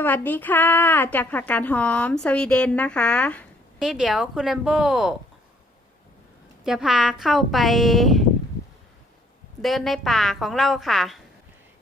สวัสดีค่ะ จากผักกาดหอมสวีเดนนะคะ นี่เดี๋ยวคุณแลมโบ จะพาเข้าไป เดินในป่าของเราค่ะ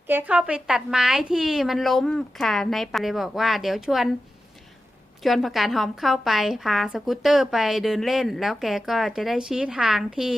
แกเข้าไปตัดไม้ที่มันล้มค่ะ ในป่าเลยบอกว่า เดี๋ยวชวนชวนผักกาดหอมเข้าไป พาสกูตเตอร์ไปเดินเล่น แล้วแกก็จะได้ชี้ทางที่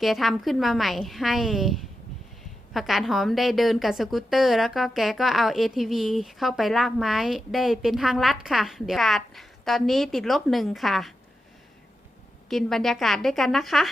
แกทำขึ้นมาใหม่ให้ ผักกาดหอมได้เดินกับสกูตเตอร์ แล้วก็แกก็เอา ATV เข้าไปลากไม้ได้เป็นทางลัดค่ะ เดี๋ยวากาศตอนนี้ติดลบหนึ่งค่ะ กินบรรยากาศด้วยกันนะคะ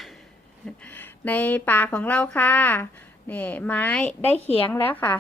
ในป่าของเราค่ะนี่ไม้ได้เขียงแล้วค่ะ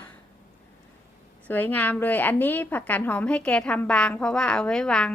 สวยงามเลยอันนี้ผักกาดหอมให้แกทำบาง เพราะว่าเอาไว้วาง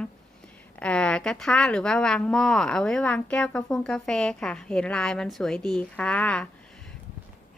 กระทะหรือว่าวางหม้อเอาไว้วางแก้วกาแฟกาแฟค่ะ เห็นลายมันสวยดีค่ะ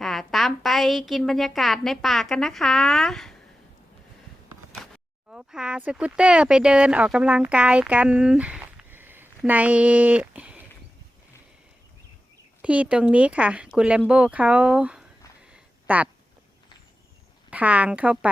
ค่ะตามไปกินบรรยากาศในป่ากันนะคะเราพาสกูตเตอร์ไปเดินออกกำลังกายกันในที่ตรงนี้ค่ะ คุณแลมโบเขาตัดทางเข้าไป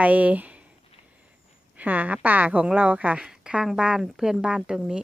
หาป่าของเราค่ะ ข้างบ้านเพื่อนบ้านตรงนี้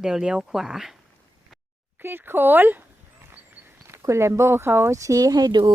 เดี๋ยวเลี้ยวขวาคริสโคล คุณแลมโบเขาชี้ให้ดู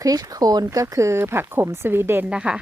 คริสโคนก็คือผักขมสวีเดนนะคะ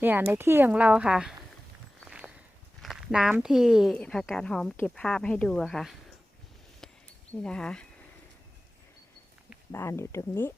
เนี่ยในที่ของเราค่ะ น้ำที่ผักกาดหอมเก็บภาพให้ดูอะค่ะ นี่นะคะบานอยู่ตรงนี้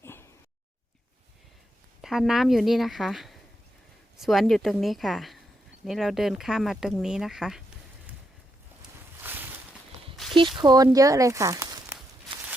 ท่าน้ำอยู่นี่นะคะ สวนอยู่ตรงนี้ค่ะ นี่เราเดินข้ามมาตรงนี้นะคะคริสโคนเยอะเลยค่ะ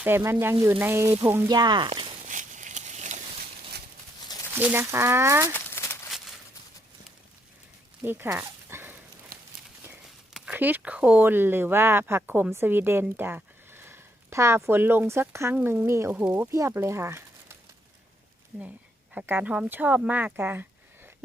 แต่มันยังอยู่ในพงหญ้า นี่นะคะ นี่ค่ะ คริสโคนหรือว่าผักขมสวีเดนจ้ะ ถ้าฝนลงสักครั้งหนึ่งนี่ โอ้โห เพียบเลยค่ะเนี่ยผักกาดหอมชอบมากค่ะ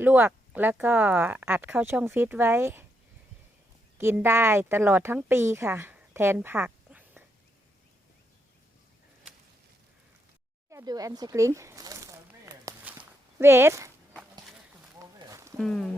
ลวกแล้วก็อัดเข้าช่องฟิตไว้ กินได้ตลอดทั้งปีค่ะ แทนผัก ดูแอนสกลิงเวทอืม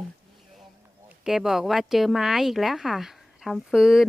แกบอกว่าเจอไม้อีกแล้วค่ะ ทำฟืน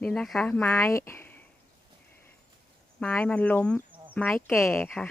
นี่นะคะ ไม้ ไม้มันล้ม ไม้แก่ค่ะ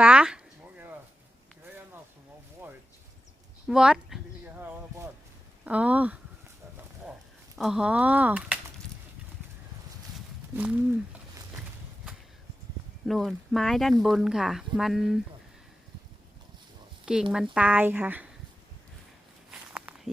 วะ Många grenar som har varit วอต ligger här och här bara. อ๋อ ออืมนู่นไม้ด้านบนค่ะ มันกิ่งมันตายค่ะ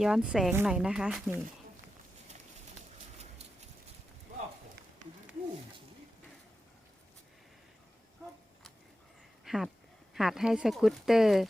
ย้อนแสงหน่อยนะคะ นี่ หัดหัดให้สกูตเตอร์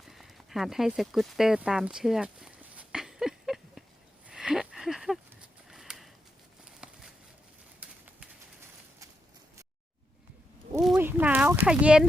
หัดให้สกูตเตอร์ตามเชือก อุ้ย หนาวค่ะเย็น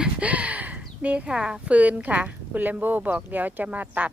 นี่ค่ะ ฟืนค่ะ คุณเลมโบบอกเดี๋ยวจะมาตัด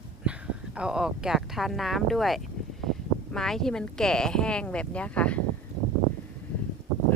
เอาออกจากทานน้ำด้วย ไม้ที่มันแก่แห้งแบบนี้ค่ะ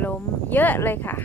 ล้มเยอะเลยค่ะ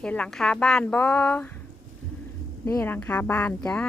เห็นหลังคาบ้านบ่นี่หลังคาบ้านจ้า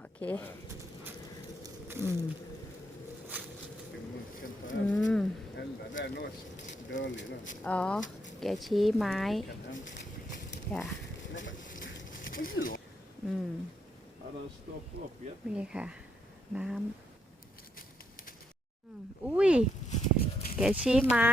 โอเค อืมอืม อ๋อ แกชี้ไม้ค่ะอืมนี่ค่ะ น้ำอุ้ย แกชี้ไม้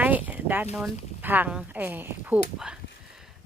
ด้านโน้นพังเอผุ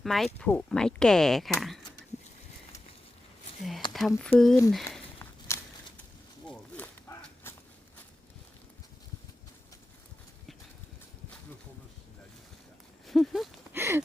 ไม้ผุ ไม้แก่ค่ะทำฟืน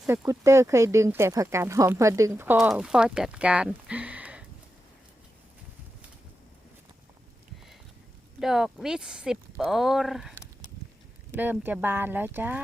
สกูตเตอร์เคยดึงแต่ผักกาดหอมมาดึงพ่อ พ่อจัดการ ดอกวิสิบโอรเริ่มจะบานแล้วจ้า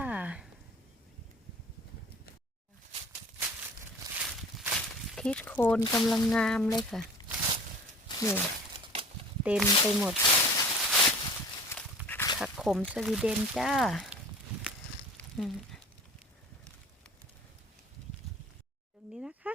คิดโคนกำลังงามเลยค่ะนี่เต็มไปหมด ผักขมสวีเดนจ้า อืมตรงนี้นะคะ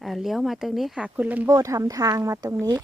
อ่า เลี้ยวมาตรงนี้ค่ะ คุณเลมโบทำทางมาตรงนี้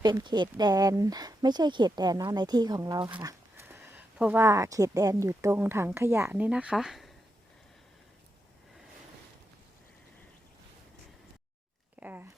เป็นเขตแดน ไม่ใช่เขตแดนเนาะในที่ของเราค่ะ เพราะว่าเขตแดนอยู่ตรงถังขยะนี่นะคะ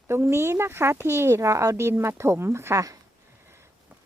ตรงนี้นะคะที่เราเอาดินมาถมค่ะ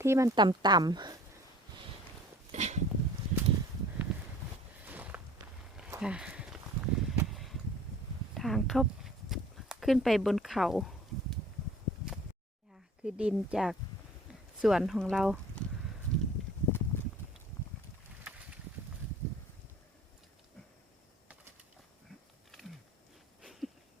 ที่มันต่ำๆค่ะ ทางเข้า ขึ้นไปบนเขา คือดินจากสวนของเรา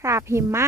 คราบหิมะ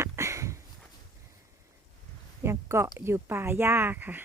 ยังเกาะอยู่ป่าหญ้าค่ะ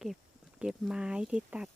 เก็บ เก็บไม้ที่ตัด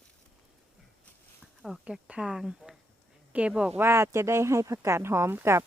ออกจากทาง เกบอกว่าจะได้ให้ผักกาดหอมกับ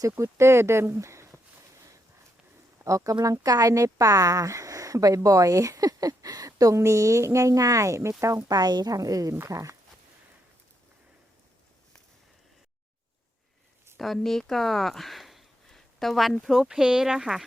สกูตเตอร์เดิน ออกกำลังกายในป่าบ่อยๆ ตรงนี้ง่ายๆ ไม่ต้องไปทางอื่นค่ะ ตอนนี้ก็ตะวันพลุเพแล้วค่ะ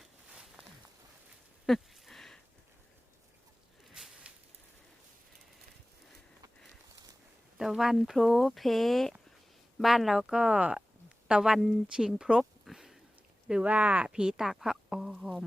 ตะวันพลุเพ บ้านเราก็ตะวันชิงพรบหรือว่าผีตากพระออม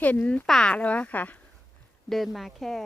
เห็นป่าแล้วอะค่ะ เดินมาแค่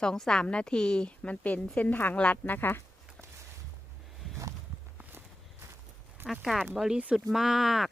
สองสามนาที มันเป็นเส้นทางลัดนะคะ อากาศบริสุทธิ์มาก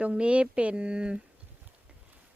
ตรงนี้เป็น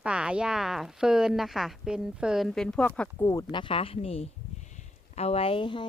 ป่าหญ้าเฟิร์นนะคะ เป็นเฟิร์นเป็นพวกผักกูดนะคะ นี่ เอาไว้ให้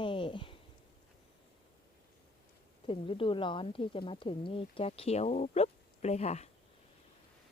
ถึงฤดูร้อนที่จะมาถึงนี่จะเขียวปรึ๊บเลยค่ะ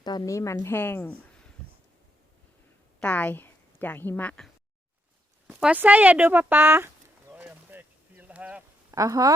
ตอนนี้มันแห้ง ตายจากหิมะวัดไซยาดูปะปา Jag är en bäck till här. อ๋อฮะ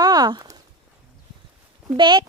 เบก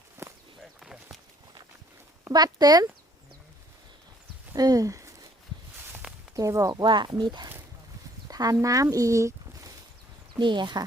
วัดเต็น เออแกบอกว่ามีทานน้ำอีก นี่ค่ะ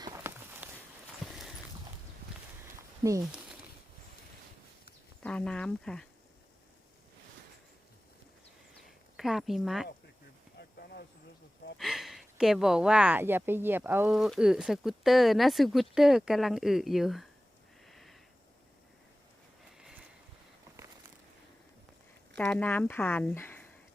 นี่ ตาน้ำค่ะ คราบหิมะ แกบอกว่า อย่าไปเหยียบเอาอึสกูตเตอร์นะสกูตเตอร์กำลังอึอยู่ตาน้ำผ่าน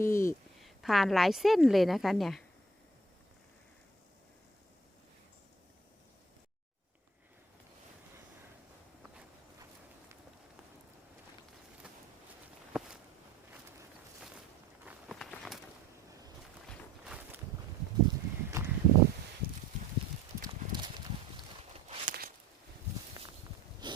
ที่ผ่านหลายเส้นเลยนะคะเนี่ย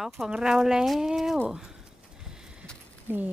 เขาของเราแล้ว นี่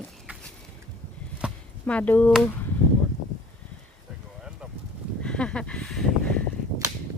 มาดู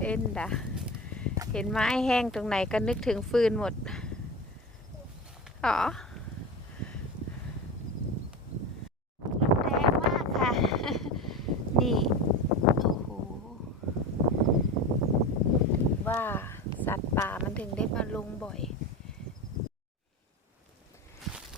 เอ็นดะเห็นไม้แห้งตรงไหนก็นึกถึงฟืนหมดอ๋อแรงมากค่ะ นี่ โอ้โหถึงว่าสัตว์ป่ามันถึงได้มาลงบ่อย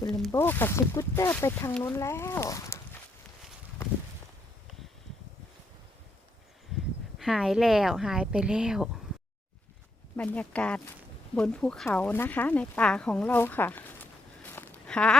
คุณลัม โบกับสกูตเตอร์ไปทางนู้นแล้ว หายแล้วหายไปแล้ว บรรยากาศบนภูเขานะคะ ในป่าของเราค่ะฮ่า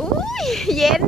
อุ้ยเย็น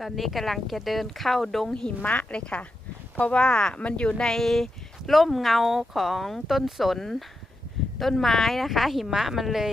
ตอนนี้กำลังจะเดินเข้าดงหิมะเลยค่ะ เพราะว่ามันอยู่ในร่มเงาของต้นสนต้นไม้นะคะ หิมะมันเลย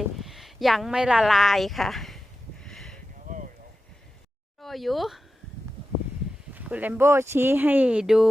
ยังไม่ละลายค่ะรออยู่คุณคุณเลมโบชี้ให้ดู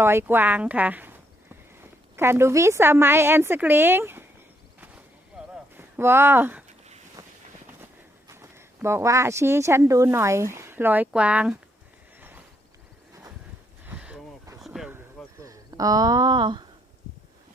รอยกวางค่ะ Kan du visa mig en skling? วอบอกว่าชี้ฉันดูหน่อยรอยกวาง อ๋อ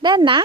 เด่นนะ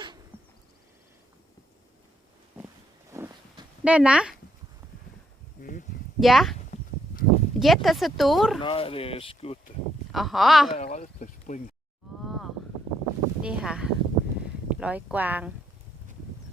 เด่นนะ Mm. Ja. Jättestor. Nej, det är skoter. Jaha. Där ute springer อ๋อนี่ค่ะรอยกวาง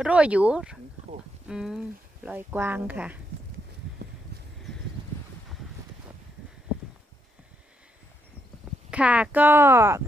โรยอยู่ de på. อืมรอยกวางค่ะ ค่ะก็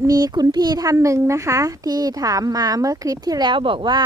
มีคุณพี่ท่านหนึ่งนะคะ ที่ถามมาเมื่อคลิปที่แล้วบอกว่า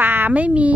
ป่าไม่มี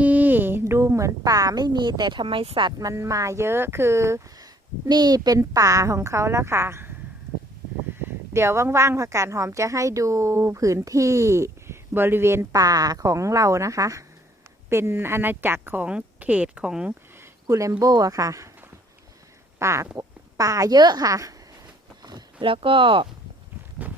ดูเหมือนป่าไม่มี แต่ทำไมสัตว์มันมาเยอะคือ นี่เป็นป่าของเขาแล้วค่ะ เดี๋ยวว่างๆผักกาดหอมจะให้ดูพื้นที่บริเวณป่าของเรานะคะ เป็นอาณาจักรของเขตของกูเลมโบอะค่ะ ป่าป่าเยอะค่ะ แล้วก็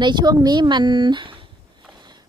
ในช่วงนี้มัน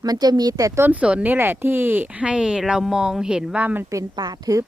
มันจะมีแต่ต้นสนนี่แหละที่ให้เรามองเห็นว่ามันเป็นป่าทึบ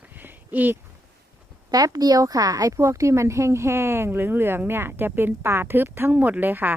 อีกแป๊บเดียวค่ะ ไอ้พวกที่มันแห้งๆเหลืองๆเนี่ย จะเป็นป่าทึบทั้งหมดเลยค่ะ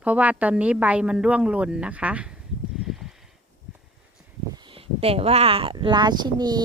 เพราะว่าตอนนี้ใบมันร่วงหล่นนะคะ แต่ว่าราชินี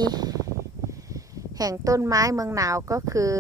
แห่งต้นไม้เมืองหนาวก็คือ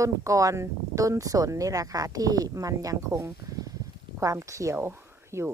ต้นกรต้นสนนี่แหละค่ะที่มันยังคงความเขียวอยู่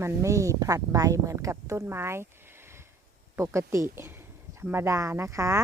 มันไม่ผลัดใบเหมือนกับต้นไม้ ปกติธรรมดานะคะ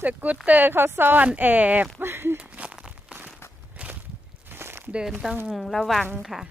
สกูตเตอร์เขาซ่อนแอบ เดินต้องระวังค่ะ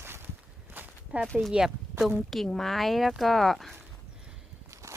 ถ้าไปเหยียบตรงกิ่งไม้แล้วก็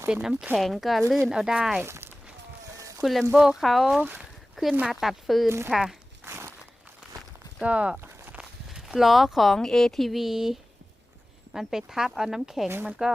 เป็นน้ำแข็งก็ลื่นเอาได้ คุณเลมโบเขาขึ้นมาตัดฟืนค่ะ ก็ล้อของ ATV มันไปทับเอาน้ำแข็งมันก็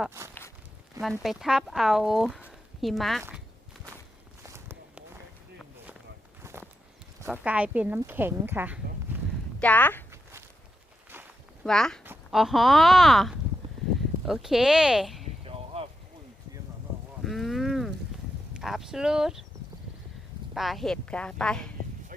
มันไปทับเอาหิมะ ก็กลายเป็นน้ำแข็งค่ะจ๋าวะอ๋อฮอโอเค อืม absolut ป่าเห็ดค่ะ ไป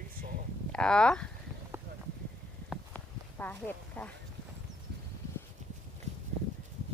Isar. อ๋อป่าเห็ดค่ะ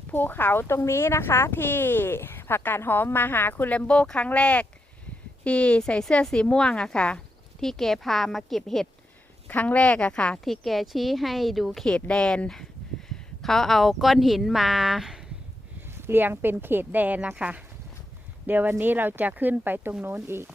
ภูเขาตรงนี้นะคะที่ผักกาดหอมมาหาคุณแลมโบ้ครั้งแรก ที่ใส่เสื้อสีม่วงอะค่ะ ที่แกพามาเก็บเห็ดครั้งแรกอะค่ะ ที่แกชี้ให้ดูเขตแดน เขาเอาก้อนหินมาเรียงเป็นเขตแดนนะคะ เดี๋ยววันนี้เราจะขึ้นไปตรงโน้นอีก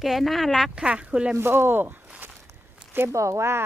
แกน่ารักค่ะ คุณแลมโบแกบอกว่า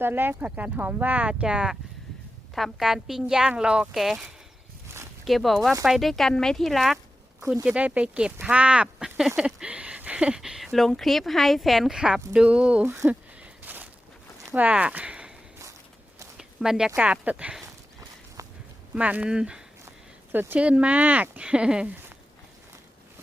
ตอนแรกผักกาดหอมว่าจะทำการปิ้งย่างรอแก แกบอกว่าไปด้วยกันไหมที่รัก คุณจะได้ไปเก็บภาพ ลงคลิปให้แฟนคลับดู ว่าบรรยากาศ มันสดชื่นมาก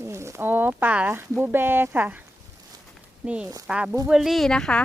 นี่อ๋อป่าบูแบค่ะ นี่ป่าบูเบอรี่นะคะ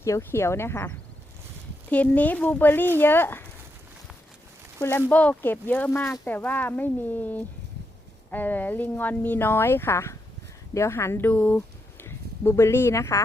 เขียวๆเนี่ยค่ะทีนนี้บูเบอรี่เยอะคุณแลมโบเก็บเยอะมากแต่ว่าไม่มีลิงงอนมีน้อยค่ะ เดี๋ยวหันดูบูเบอรี่นะคะ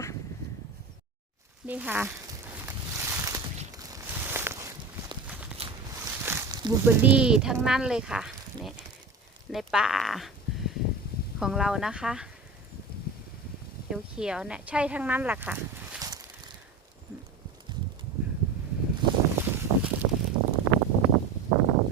นี่ค่ะ บลูเบอรี่ทั้งนั้นเลยค่ะเนี่ยในป่าของเรานะคะเขียวๆเนี่ยใช่ทั้งนั้นแหละค่ะ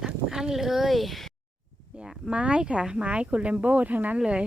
ทั้งนั้นเลยเนี่ยไม้ค่ะ ไม้คุณเลมโบ้ทั้งนั้นเลย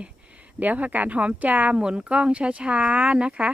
เดี๋ยวผักกาดหอมจะหมุนกล้องช้าๆนะคะ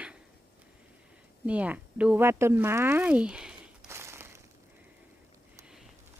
เนี่ยดูว่าต้นไม้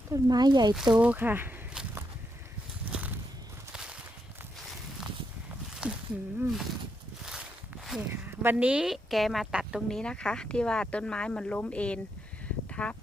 ต้นไม้ใหญ่โตค่ะนี่ค่ะ วันนี้แกมาตัดตรงนี้นะคะ ที่ว่าต้นไม้มันล้มเอ็นทับ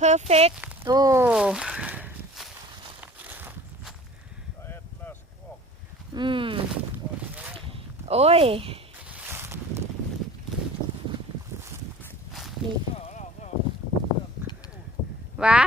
perfect โอ้อืม โอ้ยนี่ วะ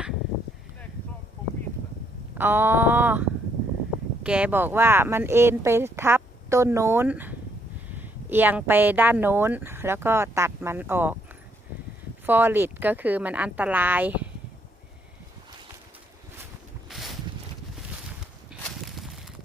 อ๋อ แกบอกว่ามันเอ็นไปทับต้นโน้น เอียงไปด้านโน้น แล้วก็ตัดมันออก ฟอลิดก็คือมันอันตราย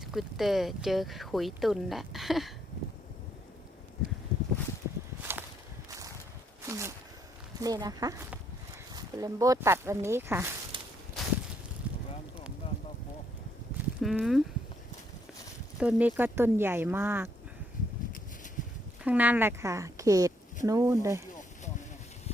สกูตเตอร์เจอขุยตุนแล้วนี่นี่นะคะ เลมโบตัดวันนี้ค่ะหืมต้นนี้ก็ต้นใหญ่มากข้างนั้นแหละค่ะ เขตนู่นเลย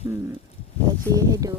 อืมเดี๋ยวชี้ให้ดู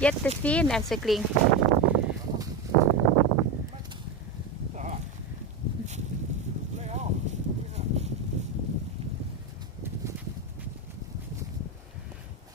เย็ดตะฟีนแอมสกลิง Så här. Lägg av.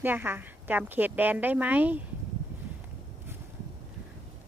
เนี่ยค่ะจำเขตแดนได้ไหม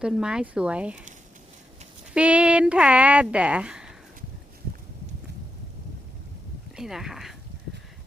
ต้นไม้สวย ฟินแทดนี่นะคะ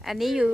อันนี้อยู่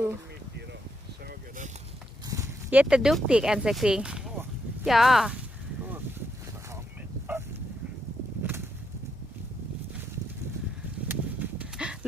เยตดุกติกแอนสกลิงจ้า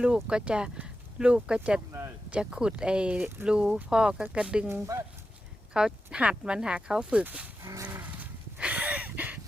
ลูกก็จะ ลูกก็จะ Nej. จะขุดไอ้รูพ่อก็กระดึง เขาหัดมันหาเขาฝึก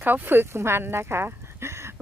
เขาฝึกมันนะคะ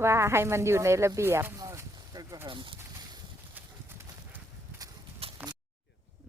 ว่าให้มันอยู่ในระเบียบ Nej. Jag går hem.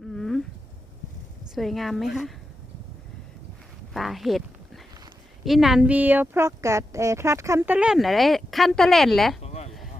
อืม สวยงามไหมคะป่าเห็ดอีนันวีเพราะกัดเอ่อทรัดคันตะแลนอะไรคันตะแลนแหละ Så här. ja.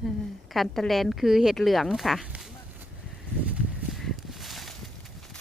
เออคันตะแลนคือเห็ดเหลืองค่ะ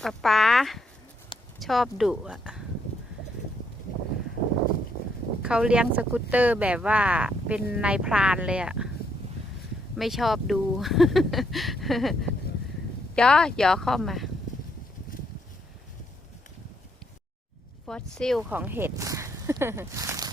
ป๊าป๊าชอบดุอะเขาเลี้ยงสกูตเตอร์แบบว่าเป็นนายพรานเลยอะไม่ชอบดูย่อย่อเข้ามาฟอสซิลของเห็ด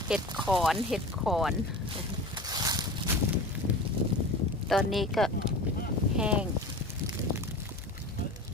เห็ดขอนเห็ดขอน ตอนนี้ก็แห้ง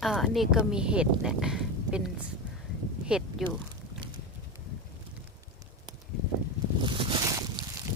อ่านี่ก็มีเห็ดเนี่ยเป็นเห็ดอยู่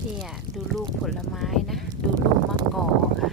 เนี่ยดูลูกผลไม้นะ ดูลูกมะกอกค่ะ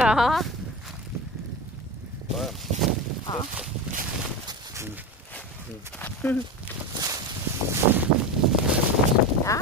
อ๋ออ๋ออ๋อ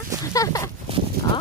อ๋อ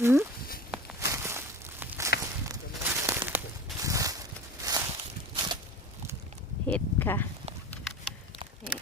อืม เห็ดค่ะนี่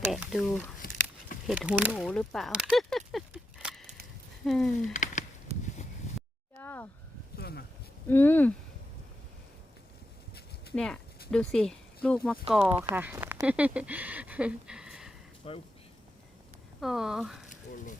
แกะดู เห็ดหูหนูหรือเปล่า อืม ย่อ Såna. อืม เนี่ย ดูสิ ลูกมะกอค่ะ Och อ๋อ håller.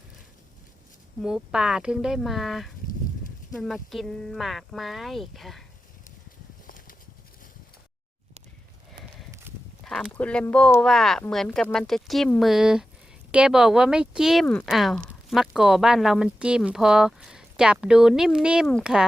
หมูป่าถึงได้มา มันมากินหมากไม้อีกค่ะ ถามคุณเลมโบว่าเหมือนกับมันจะจิ้มมือ แกบอกว่าไม่จิ้ม อ้าว มะกอบ้านเรามันจิ้ม พอจับดูนิ่มๆค่ะ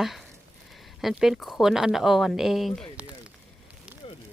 มันเป็นขนอ่อนๆเอง Nej, det gör du. Det gör du.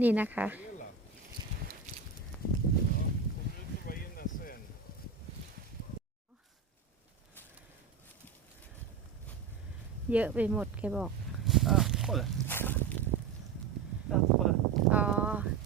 นี่นะคะ Hela. Ja. Kommer du inte vara inne sen? เยอะไปหมดแกบอก Ja, kolla. Ja, kolla. อ๋อ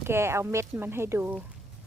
แกเอาเม็ดมันให้ดู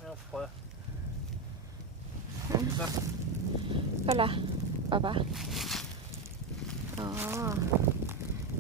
Ja, kolla. ก็ละป่ะปะอ๋อ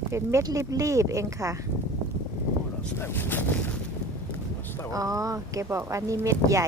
เป็นเม็ดรีบๆเองค่ะ Kolla, stor. Stor. อ๋อแกบอกว่านี่เม็ดใหญ่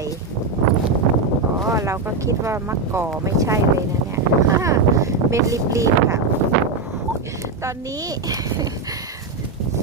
อ๋อ เราก็คิดว่ามะกอไม่ใช่เลยนะเนี่ย เม็ดรีบๆค่ะ ตอนนี้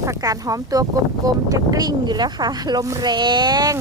ผักกาดหอมตัวกลมๆ จะกลิ้งอยู่แล้วค่ะ ลมแรง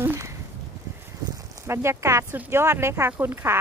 บรรยากาศสุดยอดเลยค่ะคุณขา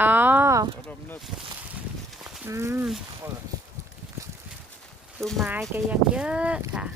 อ๋อ Och de nu, อืม kolla. ดูไม้แกยังเยอะค่ะ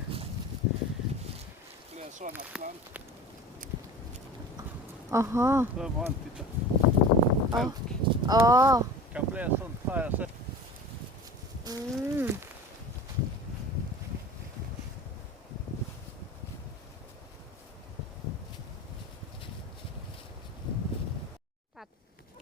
Fler sådana plantor. อ๋อฮะ Överallt, titta. Ja. Bok. อ๋อ Kan bli sånt träd sen. อืม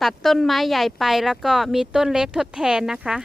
ตัดต้นไม้ใหญ่ไปแล้วก็มีต้นเล็กทดแทนนะคะ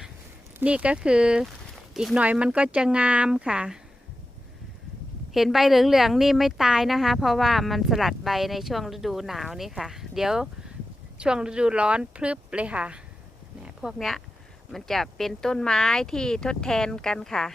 นี่ก็คืออีกหน่อยมันก็จะงามค่ะ เห็นใบเหลืองๆนี่ไม่ตายนะคะ เพราะว่ามันสลัดใบในช่วงฤดูหนาวนี่ค่ะ เดี๋ยวช่วงฤดูร้อนพรึบเลยค่ะเนี่ยพวกเนี้ยมันจะเป็นต้นไม้ที่ทดแทนกันค่ะ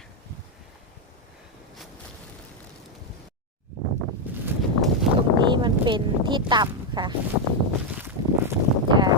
ตรงนี้มันเป็นที่ต่ำค่ะ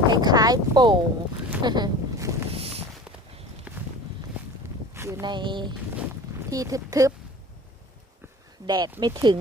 คล้ายๆโป่ง อยู่ในที่ทึบๆ แดดไม่ถึง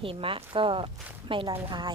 หิมะก็ไม่ละลาย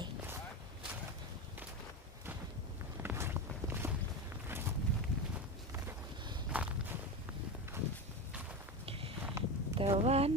แต่วัน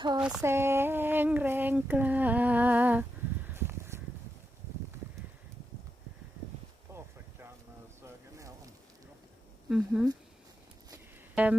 ทอแสงแรงกล้า Mhm. Um,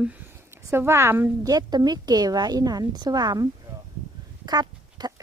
svam jättemycket va innan svam Ja. คัด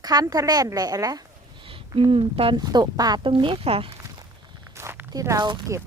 คันทะเลนแหละแล้วอืม ตอนโตะป่าตรงนี้ค่ะ ที่เราเก็บ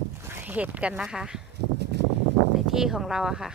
เห็ดกันนะคะ ในที่ของเราอะค่ะ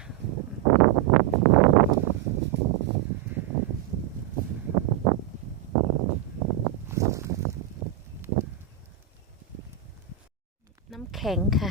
น้ำแข็งค่ะ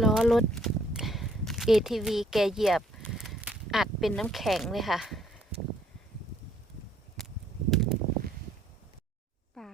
ล้อรถ ATV แกเหยียบ อัดเป็นน้ำแข็งเลยค่ะป่า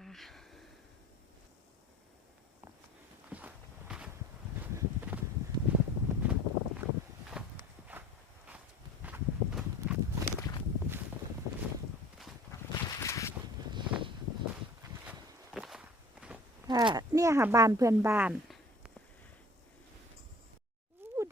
อ่าเนี่ยค่ะบ้านเพื่อนบ้าน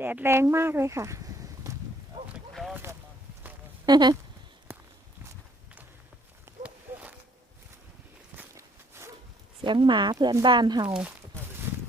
ดดแรงมากเลยค่ะ Inte klagar man. เสียงหมาเพื่อนบ้านเห่า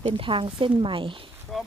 เป็นทางเส้นใหม่ Kom.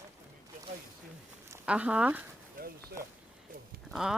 Jättemycket ris in. อะฮะ Ja, du ser. อ๋อ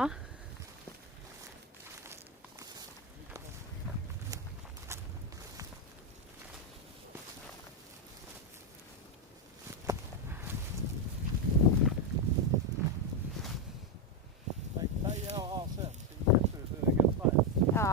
Tänk tio år här sen. så är det jättehöga träd. อ๋อ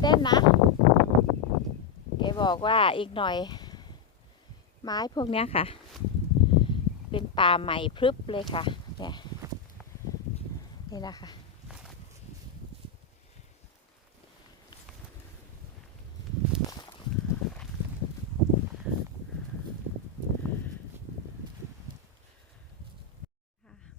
เต้นนะ แกบอก ว่าอีกหน่อย ไม้พวกนี้ค่ะ เป็นป่าใหม่พรึบเลยค่ะเนี่ยนี่นะคะ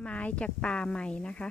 ไม้จากป่าใหม่นะคะ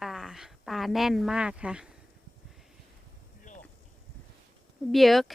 ป่า ปลาแน่นมากค่ะ เบียก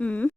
อืม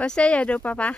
Vad säger du pappa?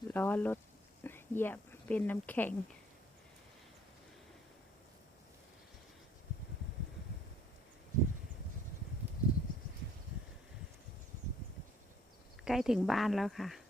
Nej, du inte เป็นน้ำแข็ง ใกล้ถึงบ้านแล้วค่ะ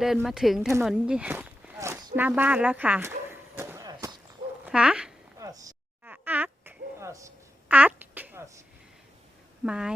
เดินมาถึงถนนหน้าบ้านแล้วค่ะฮะอักอักไม้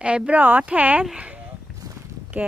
เอบรอแทนแก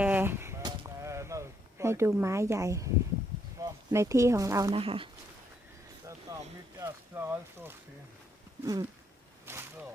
ให้ดูไม้ใหญ่ ในที่ของเรานะคะอืม Det är bra.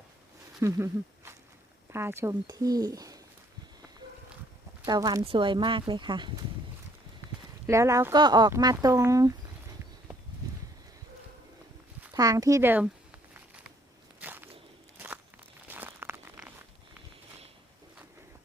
พาชมที่ ตะวันสวยมากเลยค่ะ แล้วเราก็ออกมาตรง ทางที่เดิม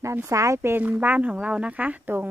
ด้านซ้ายเป็นบ้านของเรานะคะ ตรง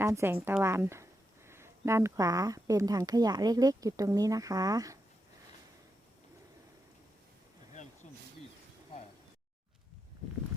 ด้านแสงตะวัน ด้านขวาเป็นถังขยะเล็กๆอยู่ตรงนี้นะคะ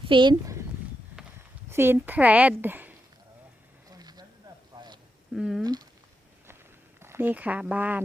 ฟิน ฟินเทรดอืมนี่ค่ะบ้าน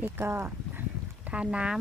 นี่ก็ทาน้ำ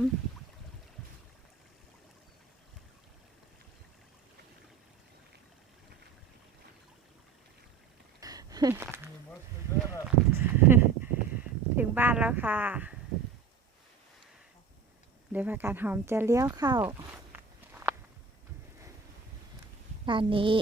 ถึงบ้านแล้วค่ะ เดี๋ยวผักกาดหอมจะเลี้ยวเข้าด้านนี้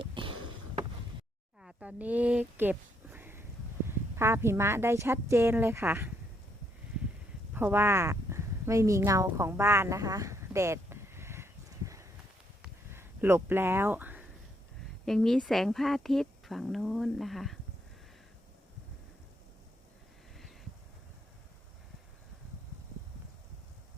ค่ะตอนนี้เก็บภาพหิมะได้ชัดเจนเลยค่ะ เพราะว่าไม่มีเงาของบ้านนะคะ แดด หลบแล้ว ยังมีแสงพระอาทิตย์ฝั่งโน้นนะคะ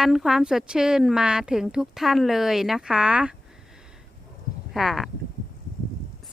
ปันความสดชื่นมาถึงทุกท่านเลยนะคะค่ะ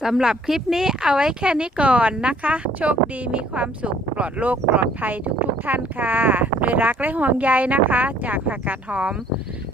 สำหรับคลิปนี้เอาไว้แค่นี้ก่อนนะคะ โชคดีมีความสุขปลอดโรคปลอดภัยทุกๆทท่านค่ะด้วยรักและห่วงใยนะคะ จากผักกาดหอม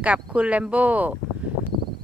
กับคุณแลมโบ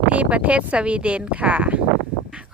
ที่ประเทศสวีเดนค่ะ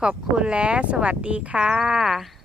ขอบคุณและสวัสดีค่ะ